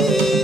Shoo-ah,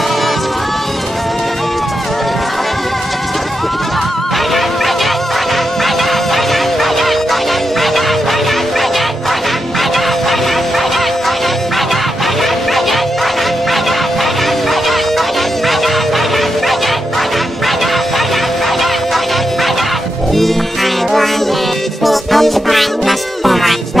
shoo-ah, ooh, ain't no ever my